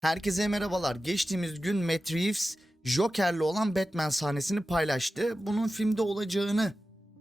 Herkese merhabalar. Geçtiğimiz gün Matt Reeves Joker'le olan Batman sahnesini paylaştı. Bunun filmde olacağını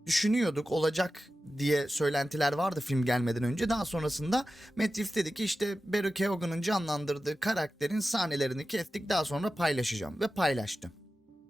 düşünüyorduk. Olacak diye söylentiler vardı film gelmeden önce. Daha sonrasında Matt Reeves dedi ki işte Barry Keoghan'ın canlandırdığı karakterin sahnelerini kestik daha sonra paylaşacağım ve paylaştı.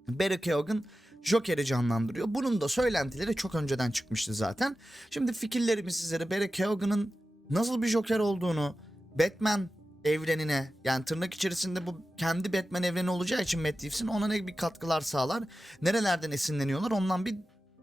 Barry Keoghan Joker'i canlandırıyor. Bunun da söylentileri çok önceden çıkmıştı zaten. Şimdi fikirlerimi sizlere Barry Keoghan'ın nasıl bir Joker olduğunu, Batman evrenine yani tırnak içerisinde bu kendi Batman evreni olacağı için Matt Reeves'in ona ne bir katkılar sağlar, nerelerden esinleniyorlar ondan bir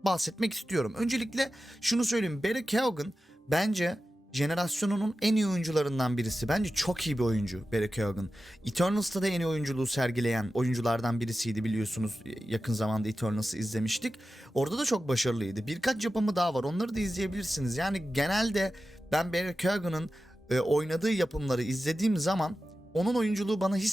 bahsetmek istiyorum. Öncelikle şunu söyleyeyim. Barry Keoghan bence jenerasyonunun en iyi oyuncularından birisi. Bence çok iyi bir oyuncu Barry Keoghan. Eternals'ta da en iyi oyunculuğu sergileyen oyunculardan birisiydi biliyorsunuz. Yakın zamanda Eternals'ı izlemiştik. Orada da çok başarılıydı. Birkaç yapımı daha var. Onları da izleyebilirsiniz. Yani genelde ben Barry Keoghan'ın e, oynadığı yapımları izlediğim zaman onun oyunculuğu bana hiç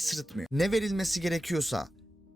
sırıtmıyor. Ne verilmesi gerekiyorsa,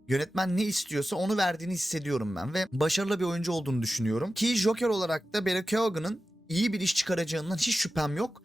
yönetmen ne istiyorsa onu verdiğini hissediyorum ben ve başarılı bir oyuncu olduğunu düşünüyorum. Ki Joker olarak da Barry Keoghan'ın iyi bir iş çıkaracağından hiç şüphem yok.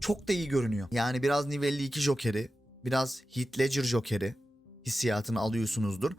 Çok da iyi görünüyor. Yani biraz Nivelli 2 Joker'i, biraz Heath Ledger Joker'i hissiyatını alıyorsunuzdur.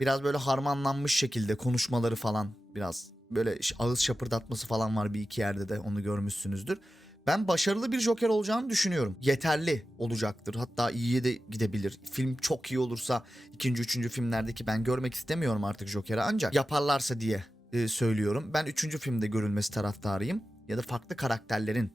Biraz böyle harmanlanmış şekilde konuşmaları falan biraz böyle ağız şapırdatması falan var bir iki yerde de onu görmüşsünüzdür. Ben başarılı bir Joker olacağını düşünüyorum. Yeterli olacaktır. Hatta iyiye de gidebilir. Film çok iyi olursa ikinci, üçüncü filmlerdeki ben görmek istemiyorum artık Joker'i ancak yaparlarsa diye e, söylüyorum. Ben üçüncü filmde görülmesi taraftarıyım. Ya da farklı karakterlerin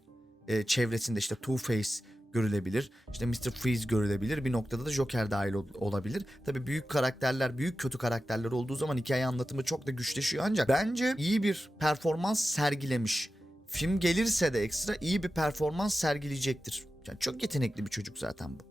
e, çevresinde işte Two-Face görülebilir. İşte Mr. Freeze görülebilir. Bir noktada da Joker dahil ol- olabilir. Tabii büyük karakterler, büyük kötü karakterler olduğu zaman hikaye anlatımı çok da güçleşiyor ancak bence iyi bir performans sergilemiş. Film gelirse de ekstra iyi bir performans sergileyecektir. Yani çok yetenekli bir çocuk zaten bu.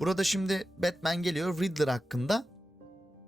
Burada şimdi Batman geliyor Riddler hakkında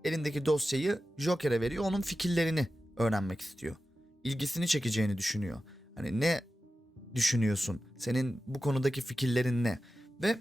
elindeki dosyayı Joker'e veriyor. Onun fikirlerini öğrenmek istiyor. İlgisini çekeceğini düşünüyor. Hani ne düşünüyorsun? Senin bu konudaki fikirlerin ne? Ve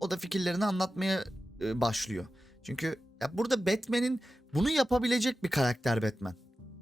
o da fikirlerini anlatmaya e, başlıyor. Çünkü ya burada Batman'in bunu yapabilecek bir karakter Batman.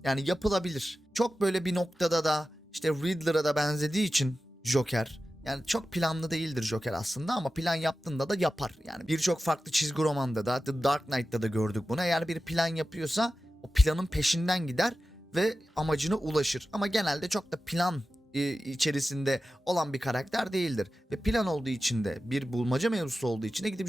Yani yapılabilir. Çok böyle bir noktada da işte Riddler'a da benzediği için Joker yani çok planlı değildir Joker aslında ama plan yaptığında da yapar. Yani birçok farklı çizgi romanda da The Dark Knight'ta da gördük bunu. Eğer bir plan yapıyorsa o planın peşinden gider ve amacına ulaşır. Ama genelde çok da plan e, içerisinde olan bir karakter değildir. Ve plan olduğu için de bir bulmaca mevzusu olduğu için de gidip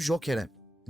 Joker'e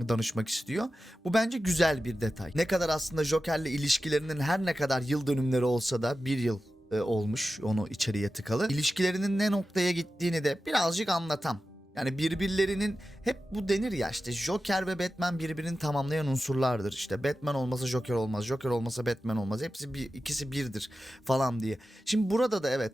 danışmak istiyor. Bu bence güzel bir detay. Ne kadar aslında Joker'le ilişkilerinin her ne kadar yıl dönümleri olsa da bir yıl e, olmuş onu içeriye tıkalı. İlişkilerinin ne noktaya gittiğini de birazcık anlatam. Yani birbirlerinin hep bu denir ya işte Joker ve Batman birbirini tamamlayan unsurlardır. İşte Batman olmasa Joker olmaz, Joker olmasa Batman olmaz. Hepsi bir ikisi birdir falan diye. Şimdi burada da evet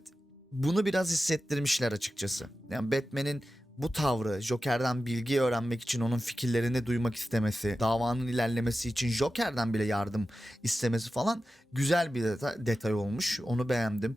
bunu biraz hissettirmişler açıkçası. Yani Batman'in bu tavrı, Joker'den bilgi öğrenmek için onun fikirlerini duymak istemesi, davanın ilerlemesi için Joker'den bile yardım istemesi falan güzel bir deta- detay olmuş. Onu beğendim.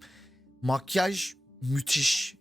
Makyaj müthiş.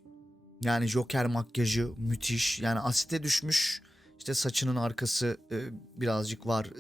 Yani Joker makyajı müthiş. Yani asite düşmüş. İşte saçının arkası e, birazcık var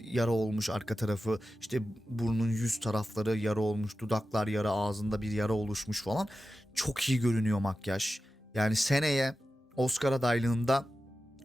yara olmuş arka tarafı. İşte burnun yüz tarafları yara olmuş. Dudaklar yara, ağzında bir yara oluşmuş falan. Çok iyi görünüyor makyaj. Yani seneye Oscar adaylığında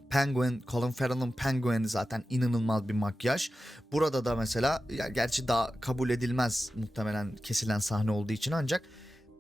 Penguin, Colin Farrell'ın Penguin'i zaten inanılmaz bir makyaj. Burada da mesela ya gerçi daha kabul edilmez muhtemelen kesilen sahne olduğu için ancak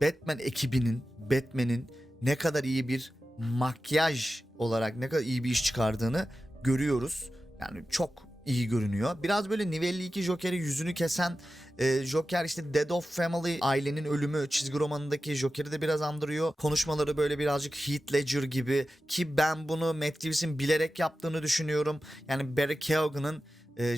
Batman ekibinin, Batman'in ne kadar iyi bir makyaj olarak ne kadar iyi bir iş çıkardığını görüyoruz. Yani çok iyi görünüyor. Biraz böyle Nivelli 2 Joker'i yüzünü kesen e, Joker işte Dead of Family ailenin ölümü çizgi romanındaki Joker'i de biraz andırıyor. Konuşmaları böyle birazcık Heath Ledger gibi ki ben bunu Matt Reeves'in bilerek yaptığını düşünüyorum. Yani Barry Keoghan'ın e,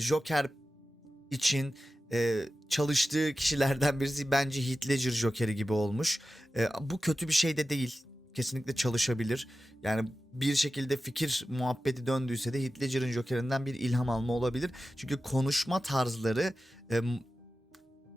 Joker için e, çalıştığı kişilerden birisi bence Heath Ledger Joker'i gibi olmuş. E, bu kötü bir şey de değil. Kesinlikle çalışabilir. Yani bir şekilde fikir muhabbeti döndüyse de Heath Ledger'ın Joker'inden bir ilham alma olabilir. Çünkü konuşma tarzları e,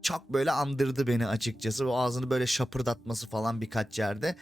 çok böyle andırdı beni açıkçası. O ağzını böyle şapırdatması falan birkaç yerde.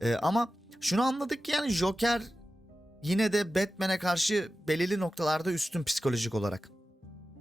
E, ama şunu anladık ki yani Joker yine de Batman'e karşı belirli noktalarda üstün psikolojik olarak.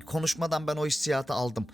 Konuşmadan ben o hissiyatı aldım.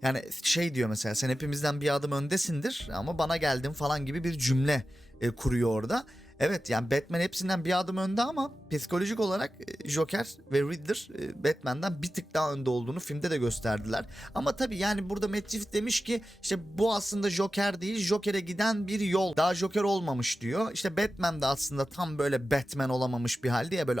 Yani şey diyor mesela sen hepimizden bir adım öndesindir ama bana geldin falan gibi bir cümle e, kuruyor orada. Evet yani Batman hepsinden bir adım önde ama psikolojik olarak e, Joker ve Riddler e, Batman'den bir tık daha önde olduğunu filmde de gösterdiler. Ama tabii yani burada Matt Reeves demiş ki işte bu aslında Joker değil Joker'e giden bir yol. Daha Joker olmamış diyor. İşte Batman de aslında tam böyle Batman olamamış bir halde ya böyle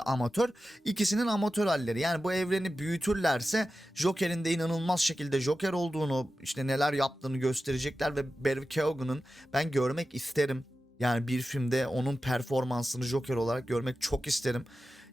amatör. İkisinin amatör halleri. Yani bu evreni büyütürlerse Joker'in de inanılmaz şekilde Joker olduğunu işte neler yaptığını gösterecekler ve Barry Keoghan'ın ben görmek isterim. Yani bir filmde onun performansını Joker olarak görmek çok isterim.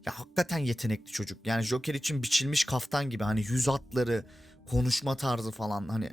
Ya hakikaten yetenekli çocuk. Yani Joker için biçilmiş kaftan gibi hani yüz hatları, konuşma tarzı falan hani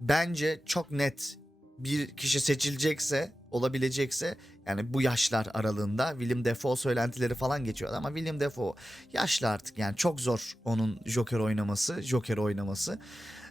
bence çok net bir kişi seçilecekse, olabilecekse yani bu yaşlar aralığında William Dafoe söylentileri falan geçiyor ama William Dafoe yaşlı artık yani çok zor onun Joker oynaması, Joker oynaması.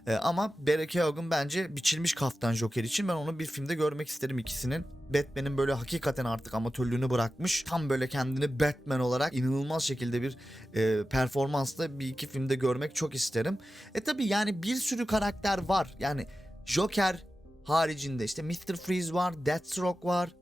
Ee, ama Barry Keoghan bence biçilmiş kaftan Joker için ben onu bir filmde görmek isterim ikisinin. Batman'in böyle hakikaten artık amatörlüğünü bırakmış. Tam böyle kendini Batman olarak inanılmaz şekilde bir e, performansla bir iki filmde görmek çok isterim. E tabi yani bir sürü karakter var. Yani Joker haricinde işte Mr. Freeze var, Deathstroke var,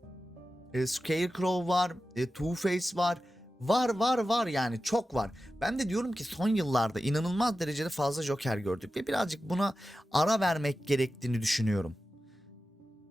e, Scarecrow var, e, Two-Face var. Var var var yani çok var. Ben de diyorum ki son yıllarda inanılmaz derecede fazla Joker gördük ve birazcık buna ara vermek gerektiğini düşünüyorum.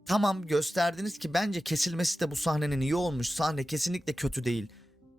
Tamam gösterdiniz ki bence kesilmesi de bu sahnenin iyi olmuş. Sahne kesinlikle kötü değil.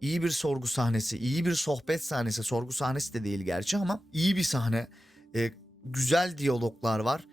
İyi bir sorgu sahnesi, iyi bir sohbet sahnesi. Sorgu sahnesi de değil gerçi ama iyi bir sahne. E, güzel diyaloglar var.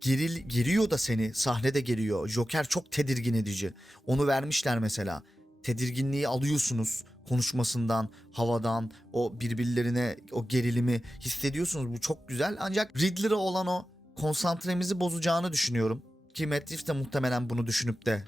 Geril, geriyor da seni. Sahne de geriyor. Joker çok tedirgin edici. Onu vermişler mesela. Tedirginliği alıyorsunuz konuşmasından, havadan, o birbirlerine o gerilimi hissediyorsunuz. Bu çok güzel. Ancak Riddler'a olan o konsantremizi bozacağını düşünüyorum. Ki Matt Reeves de muhtemelen bunu düşünüp de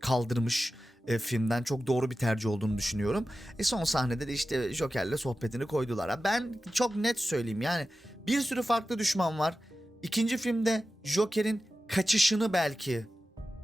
kaldırmış e, filmden çok doğru bir tercih olduğunu düşünüyorum. E son sahnede de işte Joker'le sohbetini koydular. Ben çok net söyleyeyim yani bir sürü farklı düşman var. İkinci filmde Joker'in kaçışını belki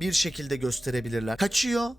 bir şekilde gösterebilirler. Kaçıyor.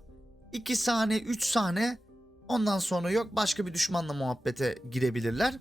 2 sahne, 3 sahne ondan sonra yok başka bir düşmanla muhabbete girebilirler.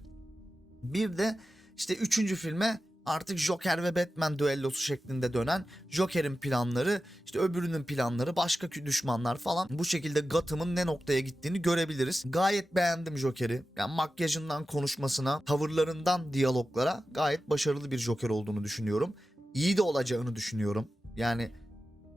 Bir de işte üçüncü filme artık Joker ve Batman düellosu şeklinde dönen Joker'in planları, işte öbürünün planları, başka düşmanlar falan bu şekilde Gotham'ın ne noktaya gittiğini görebiliriz. Gayet beğendim Joker'i. Yani makyajından konuşmasına, tavırlarından diyaloglara gayet başarılı bir Joker olduğunu düşünüyorum. İyi de olacağını düşünüyorum. Yani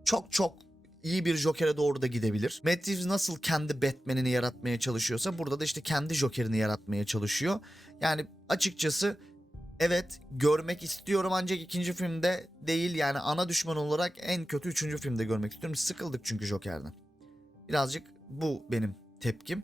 çok çok iyi bir Joker'e doğru da gidebilir. Matt Reeves nasıl kendi Batman'ini yaratmaya çalışıyorsa burada da işte kendi Joker'ini yaratmaya çalışıyor. Yani açıkçası evet görmek istiyorum ancak ikinci filmde değil yani ana düşman olarak en kötü üçüncü filmde görmek istiyorum. Sıkıldık çünkü Joker'den. Birazcık bu benim tepkim.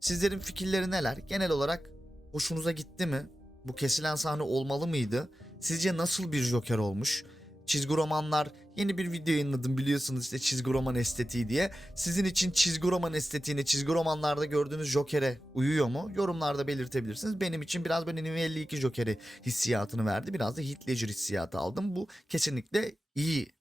Sizlerin fikirleri neler? Genel olarak hoşunuza gitti mi? Bu kesilen sahne olmalı mıydı? Sizce nasıl bir Joker olmuş? Çizgi romanlar yeni bir video yayınladım biliyorsunuz işte çizgi roman estetiği diye. Sizin için çizgi roman estetiğine çizgi romanlarda gördüğünüz Joker'e uyuyor mu? Yorumlarda belirtebilirsiniz. Benim için biraz böyle New 52 Joker'i hissiyatını verdi. Biraz da Heath Ledger hissiyatı aldım. Bu kesinlikle iyi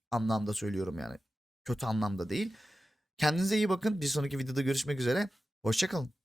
anlamda söylüyorum yani. Kötü anlamda değil. Kendinize iyi bakın. Bir sonraki videoda görüşmek üzere. Hoşçakalın.